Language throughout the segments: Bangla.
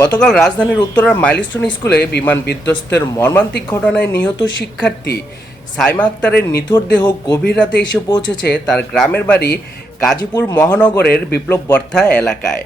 গতকাল রাজধানীর উত্তরার মাইলস্টোন স্কুলে বিমান বিধ্বস্তের মর্মান্তিক ঘটনায় নিহত শিক্ষার্থী সাইমা আক্তারের নিথর দেহ গভীর রাতে এসে পৌঁছেছে তার গ্রামের বাড়ি গাজীপুর মহানগরের বিপ্লব বর্থা এলাকায়।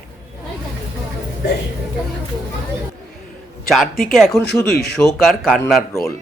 চারদিকে এখন শুধুই শোক আর কান্নার রোল।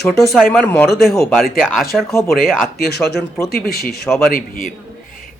ছোট সাইমার মরদেহ বাড়িতে আসার খবরে আত্মীয় স্বজন প্রতিবেশী সবারই ভিড়।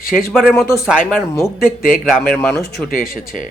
শেষবারের মতো সাইমার মুখ দেখতে গ্রামের মানুষ ছুটে এসেছে।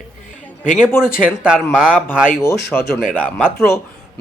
ভেঙে পড়েছেন তার মা, ভাই ও স্বজনেরা। মাত্র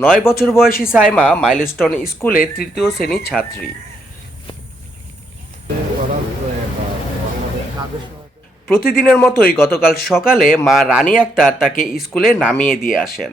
নয় বছর বয়সী সাইমা মাইলস্টোন স্কুলে তৃতীয় শ্রেণির ছাত্রী। প্রতিদিনের মতোই গতকাল সকালে মা রানী আক্তার তাকে স্কুলে নামিয়ে দিয়ে আসেন।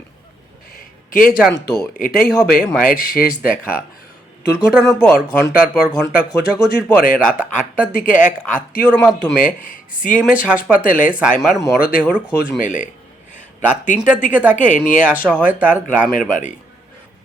কে জানতো, এটাই হবে মায়ের শেষ দেখা। দুর্ঘটনার পর ঘণ্টার পর ঘণ্টা খোঁজাখুঁজির পরে রাত আটটার দিকে এক আত্মীয়র মাধ্যমে সিএমএস হাসপাতালে সাইমার মরদেহর খোঁজ মেলে। রাত তিনটার দিকে তাকে নিয়ে আসা হয় তার গ্রামের বাড়ি।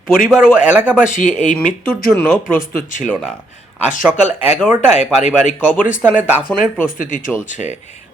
পরিবার ও এলাকাবাসী এই মৃত্যুর জন্য প্রস্তুত ছিল না। আজ সকাল এগারোটায় পারিবারিক কবরস্থানে দাফনের প্রস্তুতি চলছে।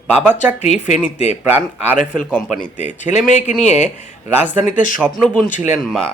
বাবার চাকরি ফেনীতে, প্রাণ আরএফএল কোম্পানিতে। ছেলে মেয়েকে নিয়ে রাজধানীতে স্বপ্ন বুনছিলেন মা।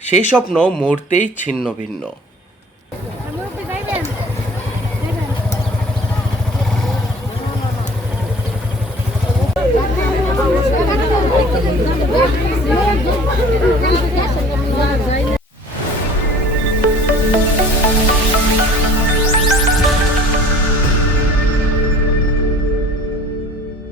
সেই স্বপ্ন মুহূর্তেই ছিন্ন ভিন্ন